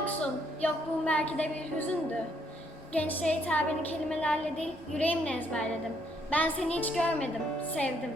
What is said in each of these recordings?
yoksun. Yokluğun belki de bir hüzündü. Gençliğe hitabeni kelimelerle değil, yüreğimle ezberledim. Ben seni hiç görmedim, sevdim.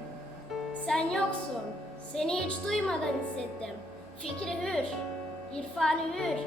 Sen yoksun. Seni hiç duymadan hissettim. Fikri hür, irfanı hür,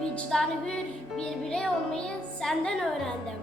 vicdanı hür bir birey olmayı senden öğrendim.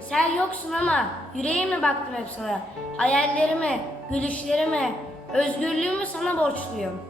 Sen yoksun ama yüreğimle baktım hep sana. Hayallerimi, gülüşlerimi, özgürlüğümü sana borçluyum.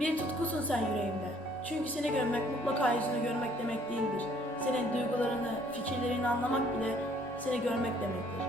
Bir tutkusun sen yüreğimde. Çünkü seni görmek mutlaka yüzünü görmek demek değildir. Senin duygularını, fikirlerini anlamak bile seni görmek demektir.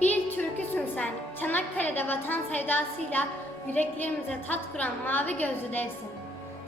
Bir türküsün sen. Çanakkale'de vatan sevdasıyla yüreklerimize tat kuran mavi gözlü devsin.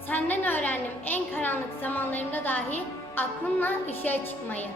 Senden öğrendim en karanlık zamanlarımda dahi aklımla ışığa çıkmayı.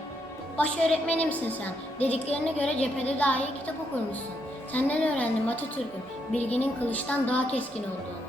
Baş öğretmenimsin sen. Dediklerine göre cephede dahi kitap okurmuşsun. Senden öğrendim Atatürk'ün bilginin kılıçtan daha keskin olduğunu.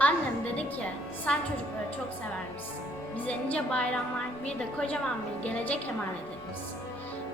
Annem dedi ki sen çocukları çok severmişsin. Bize nice bayramlar bir de kocaman bir gelecek emanet etmişsin.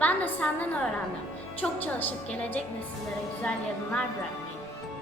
Ben de senden öğrendim. Çok çalışıp gelecek nesillere güzel yarınlar bırakmayı.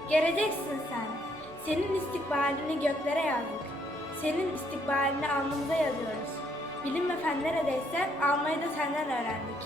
Geleceksin sen. Senin istikbalini göklere yazdık. Senin istikbalini alnımıza yazıyoruz. Bilim ve fen neredeyse almayı da senden öğrendik.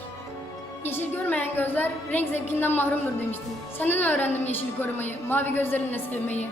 Yeşil görmeyen gözler renk zevkinden mahrumdur demiştin. Senden öğrendim yeşili korumayı, mavi gözlerinle sevmeyi.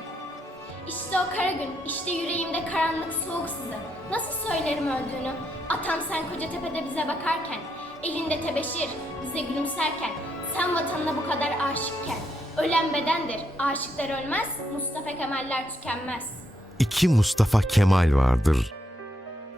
İşte o kara gün, işte yüreğimde karanlık soğuk sızı. Nasıl söylerim öldüğünü? Atam sen Kocatepe'de bize bakarken, elinde tebeşir, bize gülümserken, sen vatanına bu kadar aşıkken. Ölen bedendir, aşıklar ölmez, Mustafa Kemaller tükenmez. İki Mustafa Kemal vardır.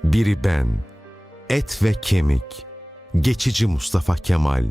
Biri ben, et ve kemik, geçici Mustafa Kemal.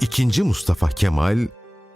İkinci Mustafa Kemal,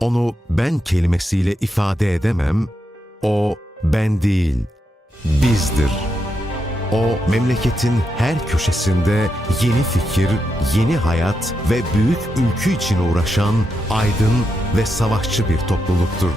onu ben kelimesiyle ifade edemem, o ben değil, bizdir. O memleketin her köşesinde yeni fikir, yeni hayat ve büyük ülkü için uğraşan aydın ve savaşçı bir topluluktur.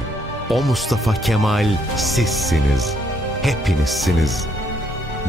O Mustafa Kemal sizsiniz, hepinizsiniz.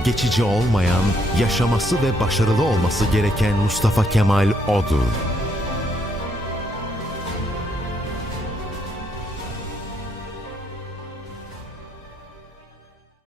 Geçici olmayan, yaşaması ve başarılı olması gereken Mustafa Kemal odur.